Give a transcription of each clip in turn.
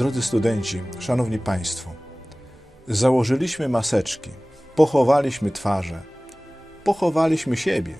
Drodzy studenci, szanowni państwo, założyliśmy maseczki, pochowaliśmy twarze, pochowaliśmy siebie.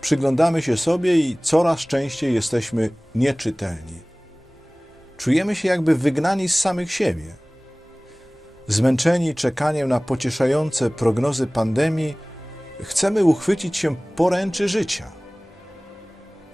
Przyglądamy się sobie i coraz częściej jesteśmy nieczytelni. Czujemy się jakby wygnani z samych siebie. Zmęczeni czekaniem na pocieszające prognozy pandemii, chcemy uchwycić się poręczy życia.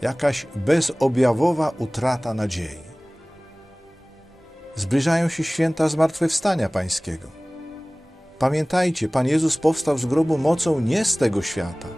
Jakaś bezobjawowa utrata nadziei. Zbliżają się święta zmartwychwstania Pańskiego. Pamiętajcie, Pan Jezus powstał z grobu mocą nie z tego świata,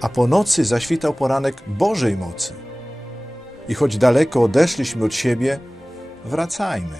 a po nocy zaświtał poranek Bożej mocy. I choć daleko odeszliśmy od siebie, wracajmy.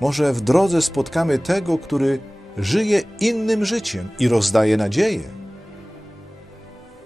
Może w drodze spotkamy tego, który żyje innym życiem i rozdaje nadzieję.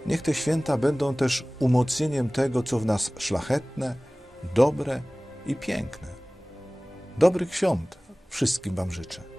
Niech te święta będą też umocnieniem tego, co w nas szlachetne, dobre i piękne. Dobrych świąt wszystkim Wam życzę.